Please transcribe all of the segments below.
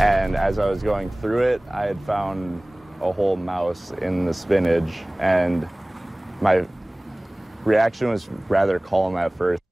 And as I was going through it, I had found a whole mouse in the spinach, and my reaction was rather calm at first.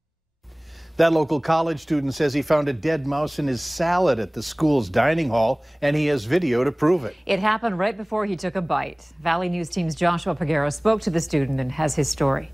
That local college student says he found a dead mouse in his salad at the school's dining hall, and he has video to prove it. It happened right before he took a bite. Valley News Team's Joshua Pagero spoke to the student and has his story.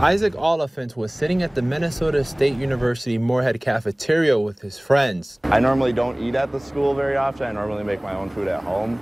Isaac Oliphant was sitting at the Minnesota State University Moorhead cafeteria with his friends. I normally don't eat at the school very often. I normally make my own food at home,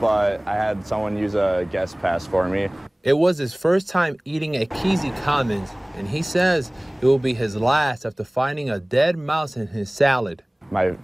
but I had someone use a guest pass for me. It was his first time eating at Kise Commons, and he says it will be his last after finding a dead mouse in his salad. My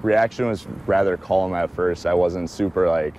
reaction was rather calm at first. I wasn't super like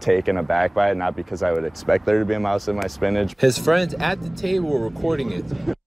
taken aback by it, not because I would expect there to be a mouse in my spinach. His friends at the table were recording it.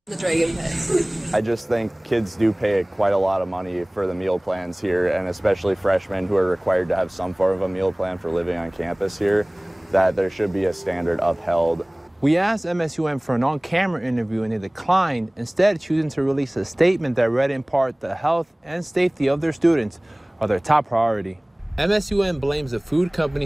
The dragon pit. I just think kids do pay quite a lot of money for the meal plans here, and especially freshmen who are required to have some form of a meal plan for living on campus here, that there should be a standard upheld. We asked MSUM for an on-camera interview and they declined, instead choosing to release a statement that read in part the health and safety of their students are their top priority. MSUM blames the food company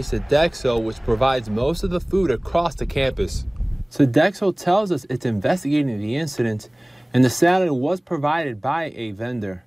Sodexo, which provides most of the food across the campus. Sodexo tells us it's investigating the incident, and the salad was provided by a vendor.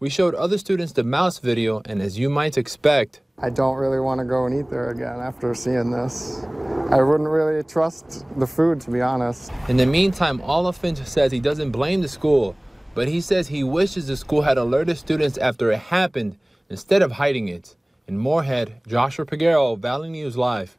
We showed other students the mouse video, and as you might expect, I don't really want to go and eat there again after seeing this. I wouldn't really trust the food, to be honest. In the meantime, Oliphant says he doesn't blame the school, but he says he wishes the school had alerted students after it happened instead of hiding it. In Moorhead, Joshua Pagero, Valley News Live.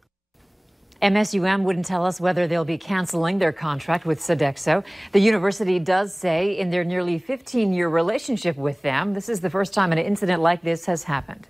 MSUM wouldn't tell us whether they'll be canceling their contract with Sodexo. The university does say in their nearly 15 year relationship with them, this is the first time an incident like this has happened.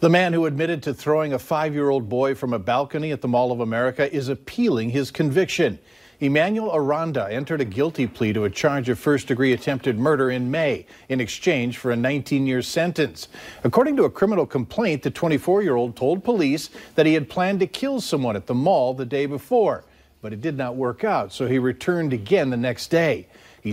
The man who admitted to throwing a five year old boy from a balcony at the Mall of America is appealing his conviction. Emmanuel Aranda entered a guilty plea to a charge of first degree attempted murder in May in exchange for a 19 year sentence. According to a criminal complaint, the 24 year old told police that he had planned to kill someone at the mall the day before, but it did not work out, so he returned again the next day. He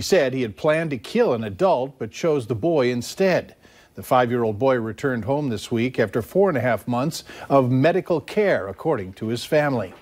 said he had planned to kill an adult but chose the boy instead. The five year old boy returned home this week after four and a half months of medical care, according to his family.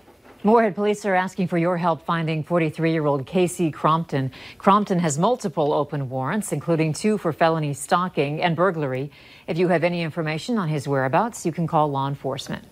Moorhead police are asking for your help finding 43 year old Casey Crompton. Crompton has multiple open warrants, including two for felony stalking and burglary. If you have any information on his whereabouts, you can call law enforcement.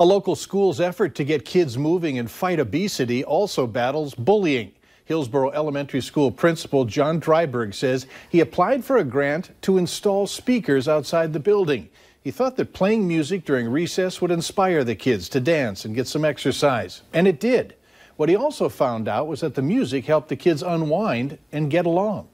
A local school's effort to get kids moving and fight obesity also battles bullying. Hillsboro Elementary School principal John Dryberg says he applied for a grant to install speakers outside the building. He thought that playing music during recess would inspire the kids to dance and get some exercise, and it did. What he also found out was that the music helped the kids unwind and get along.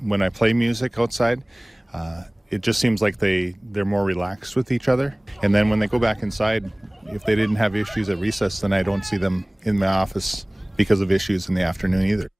When I play music outside, uh, it just seems like they, they're more relaxed with each other. And then when they go back inside, if they didn't have issues at recess, then I don't see them in my office because of issues in the afternoon either.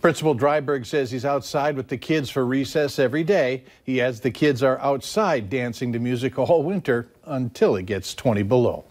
Principal Dryberg says he's outside with the kids for recess every day. He adds the kids are outside dancing to music all winter until it gets 20 below.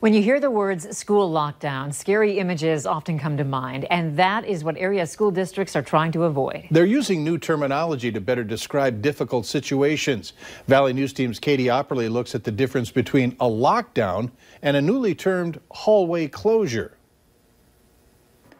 When you hear the words school lockdown, scary images often come to mind, and that is what area school districts are trying to avoid. They're using new terminology to better describe difficult situations. Valley News Team's Katie Opperly looks at the difference between a lockdown and a newly termed hallway closure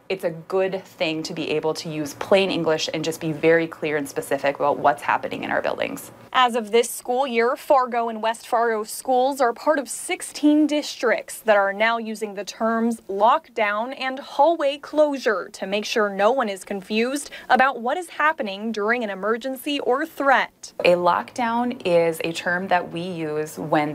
it's a good thing to be able to use plain English and just be very clear and specific about what's happening in our buildings. As of this school year, Fargo and West Fargo schools are part of 16 districts that are now using the terms lockdown and hallway closure to make sure no one is confused about what is happening during an emergency or threat. A lockdown is a term that we use when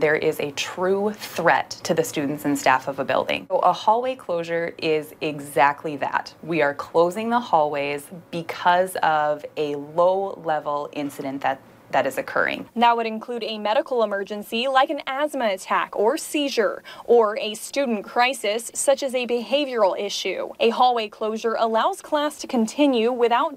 there is a true threat to the students and staff of a building. So a hallway closure is exactly that. We are closing the hallways because of a low level incident that that is occurring. That would include a medical emergency like an asthma attack or seizure, or a student crisis such as a behavioral issue. A hallway closure allows class to continue without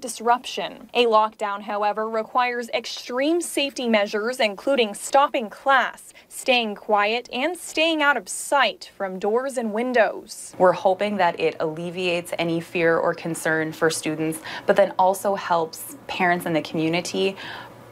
disruption. A lockdown, however, requires extreme safety measures, including stopping class, staying quiet, and staying out of sight from doors and windows. We're hoping that it alleviates any fear or concern for students, but then also helps parents in the community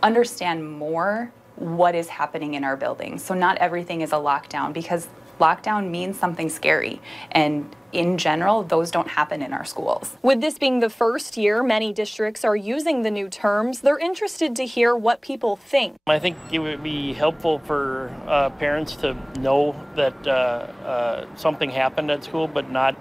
understand more what is happening in our buildings. So not everything is a lockdown because lockdown means something scary and in general those don't happen in our schools. With this being the first year many districts are using the new terms, they're interested to hear what people think. I think it would be helpful for uh, parents to know that uh, uh, something happened at school but not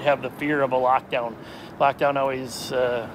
have the fear of a lockdown. Lockdown always uh,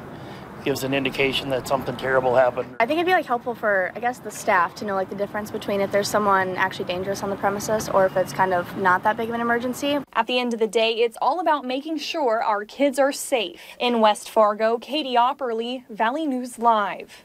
gives an indication that something terrible happened. I think it'd be like helpful for I guess the staff to know like the difference between if there's someone actually dangerous on the premises or if it's kind of not that big of an emergency. At the end of the day, it's all about making sure our kids are safe. In West Fargo, Katie Opperly, Valley News Live.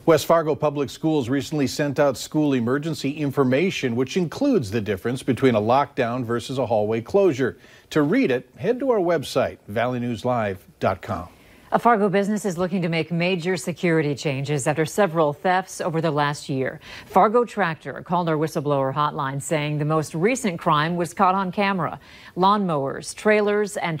West Fargo Public Schools recently sent out school emergency information, which includes the difference between a lockdown versus a hallway closure. To read it, head to our website, valleynewslive.com. A Fargo business is looking to make major security changes after several thefts over the last year. Fargo Tractor called our whistleblower hotline saying the most recent crime was caught on camera. Lawnmowers, trailers, and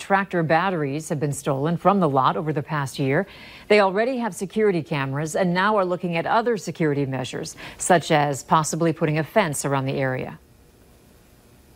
tractor batteries have been stolen from the lot over the past year. They already have security cameras and now are looking at other security measures, such as possibly putting a fence around the area.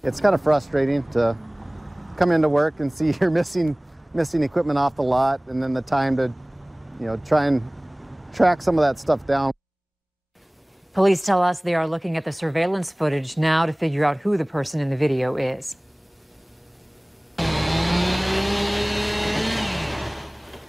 It's kind of frustrating to come into work and see you're missing missing equipment off the lot and then the time to, you know, try and track some of that stuff down. Police tell us they are looking at the surveillance footage now to figure out who the person in the video is.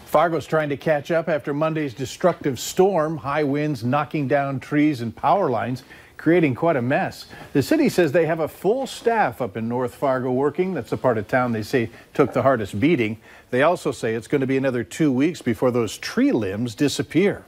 Fargo's trying to catch up after Monday's destructive storm, high winds knocking down trees and power lines creating quite a mess. The city says they have a full staff up in North Fargo working. That's the part of town they say took the hardest beating. They also say it's going to be another two weeks before those tree limbs disappear.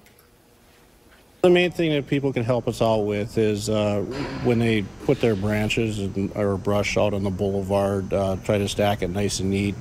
The main thing that people can help us out with is uh, when they put their branches or brush out on the boulevard, uh, try to stack it nice and neat.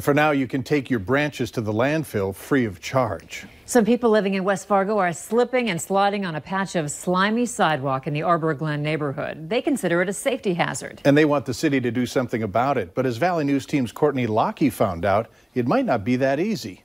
For now, you can take your branches to the landfill free of charge. Some people living in West Fargo are slipping and sliding on a patch of slimy sidewalk in the Arbor Glen neighborhood. They consider it a safety hazard. And they want the city to do something about it. But as Valley News Team's Courtney Lockie found out, it might not be that easy.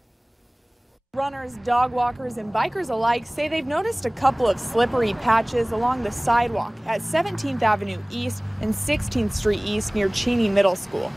Runners, dog walkers, and bikers alike say they've noticed a couple of slippery patches along the sidewalk at 17th Avenue East and 16th Street East near Cheney Middle School.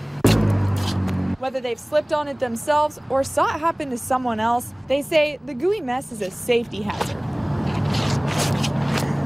Whether they've slipped on it themselves or saw it happen to someone else, they say the gooey mess is a safety hazard.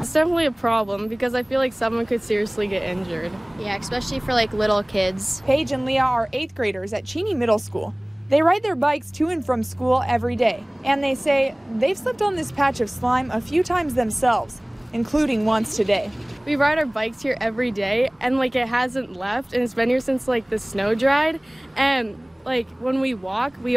It's definitely a problem because I feel like someone could seriously get injured. Yeah, especially for like little kids. Paige and Leah are eighth graders at Cheney Middle School. They ride their bikes to and from school every day, and they say they've slipped on this patch of slime a few times themselves, including once today. We ride our bikes here every day, and like it hasn't left, and it's been here since like the snow dried, and like when we walk, we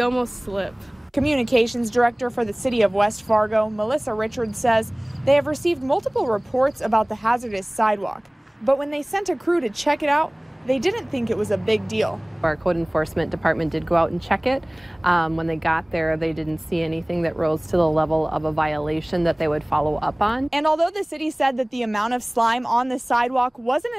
almost slip. Communications Director for the City of West Fargo, Melissa Richards, says they have received multiple reports about the hazardous sidewalk, but when they sent a crew to check it out, they didn't think it was a big deal. Our code enforcement department did go out and check it. Um, when they got there, they didn't see anything that rose to the level of a violation that they would follow up on. And although the city said that the amount of slime on the sidewalk wasn't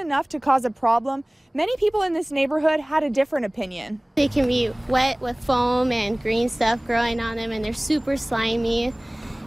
enough to cause a problem, many people in this neighborhood had a different opinion. They can be wet with foam and green stuff growing on them, and they're super slimy.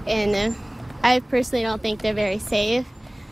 And uh, I personally don't think they're very safe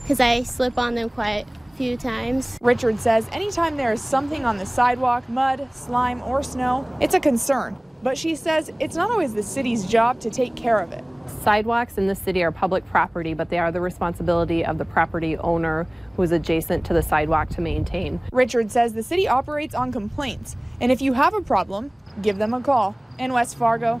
because I slip on them quite few times. Richard says anytime there is something on the sidewalk, mud, slime, or snow, it's a concern. But she says it's not always the city's job to take care of it. Sidewalks in the city are public property, but they are the responsibility of the property owner who is adjacent to the sidewalk to maintain. Richard says the city operates on complaints, and if you have a problem, give them a call. In West Fargo,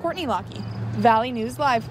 Courtney Lockie, Valley News Live.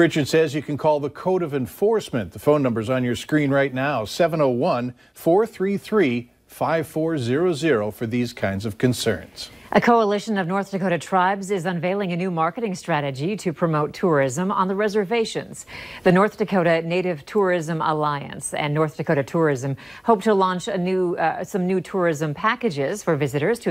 Richard says you can call the Code of Enforcement. The phone number's on your screen right now 701 433 5400 for these kinds of concerns. A coalition of North Dakota tribes is unveiling a new marketing strategy to promote tourism on the reservations. The North Dakota Native Tourism Alliance and North Dakota Tourism hope to launch a new, uh, some new tourism packages for visitors to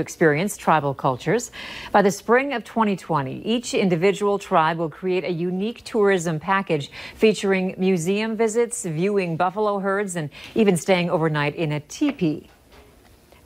experience tribal cultures. By the spring of 2020, each individual tribe will create a unique tourism package featuring museum visits, viewing buffalo herds, and even staying overnight in a teepee.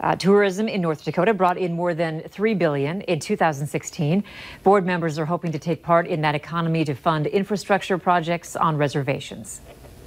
Uh, tourism in North Dakota brought in more than 3 billion in 2016. Board members are hoping to take part in that economy to fund infrastructure projects on reservations.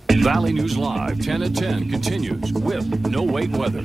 Valley News Live 10 at 10 continues with No Wait Weather.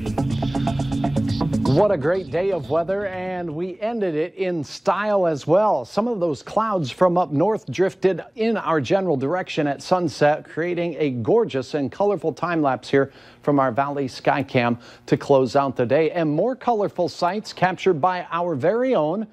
What a great day of weather, and we ended it in style as well. Some of those clouds from up north drifted in our general direction at sunset, creating a gorgeous and colorful time lapse here from our Valley Skycam to close out the day. And more colorful sights captured by our very own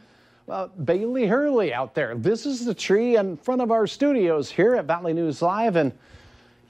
uh, Bailey Hurley out there. This is the tree in front of our studios here at Valley News Live, and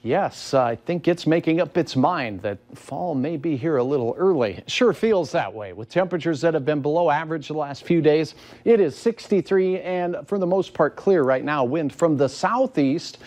Yes, I think it's making up its mind that fall may be here a little early. Sure feels that way with temperatures that have been below average the last few days. It is 63 and for the most part clear right now. Wind from the southeast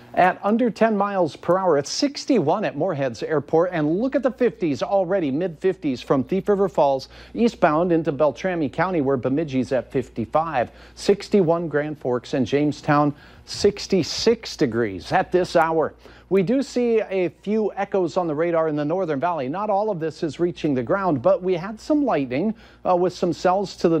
at under 10 miles per hour. It's 61 at Moorheads Airport. And look at the 50s already, mid 50s from Thief River Falls eastbound into Beltrami County, where Bemidji's at 55. 61 Grand Forks and Jamestown, 66 degrees at this hour. We do see a few echoes on the radar in the Northern Valley. Not all of this is reaching the ground, but we had some lightning uh, with some cells to the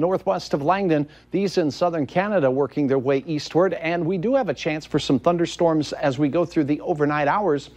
northwest of Langdon. These in southern Canada working their way eastward, and we do have a chance for some thunderstorms as we go through the overnight hours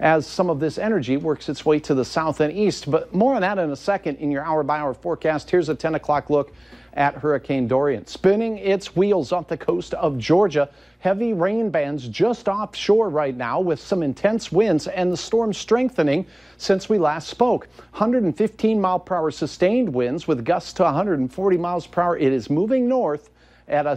as some of this energy works its way to the south and east. But more on that in a second in your hour by hour forecast. Here's a 10 o'clock look at Hurricane Dorian. Spinning its wheels off the coast of Georgia. Heavy rain bands just offshore right now with some intense winds and the storm strengthening since we last spoke. 115 mile per hour sustained winds with gusts to 140 miles per hour. It is moving north at a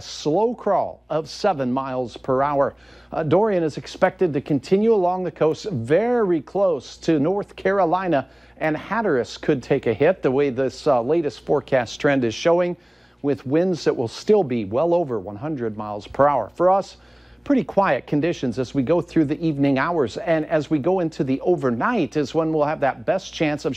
slow crawl of 7 miles per hour. Uh, Dorian is expected to continue along the coast very close to North Carolina and Hatteras could take a hit the way this uh, latest forecast trend is showing with winds that will still be well over 100 miles per hour. For us, pretty quiet conditions as we go through the evening hours and as we go into the overnight is when we'll have that best chance of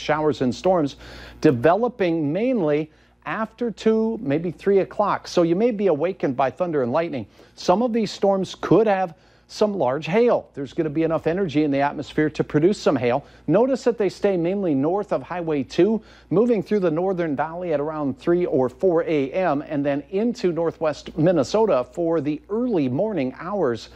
showers and storms developing mainly after 2, maybe 3 o'clock. So you may be awakened by thunder and lightning. Some of these storms could have some large hail. There's going to be enough energy in the atmosphere to produce some hail. Notice that they stay mainly north of Highway 2, moving through the northern valley at around 3 or 4 a.m., and then into northwest Minnesota for the early morning hours.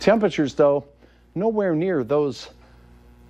Temperatures, though, nowhere near those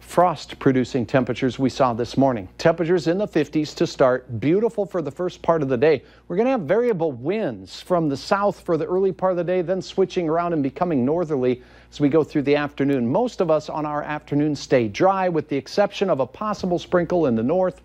frost producing temperatures we saw this morning. Temperatures in the 50s to start, beautiful for the first part of the day. We're going to have variable winds from the south for the early part of the day, then switching around and becoming northerly as we go through the afternoon. Most of us on our afternoon stay dry with the exception of a possible sprinkle in the north.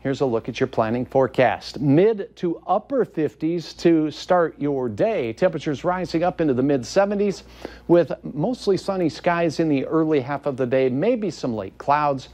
Here's a look at your planning forecast. Mid to upper 50s to start your day. Temperatures rising up into the mid 70s with mostly sunny skies in the early half of the day, maybe some late clouds.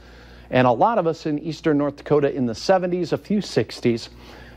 And a lot of us in eastern North Dakota in the 70s, a few 60s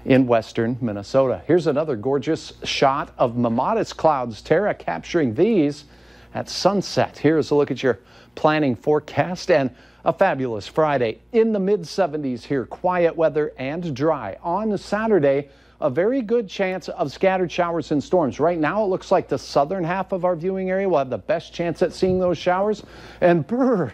in western Minnesota. Here's another gorgeous shot of mammatus clouds. Tara capturing these at sunset. Here's a look at your planning forecast and a fabulous Friday in the mid 70s here, quiet weather and dry. On Saturday, a very good chance of scattered showers and storms. Right now, it looks like the southern half of our viewing area will have the best chance at seeing those showers. And brr,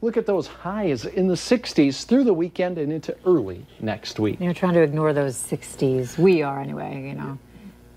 look at those highs in the 60s through the weekend and into early next week. You're trying to ignore those 60s. We are anyway, you know.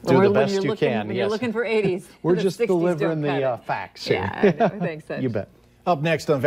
Do When the we're- when best you're you looking- can. When yes. you're looking for 80s. We're just 60s delivering the uh, facts here. Yeah, I know. Thanks, you bet. Up next on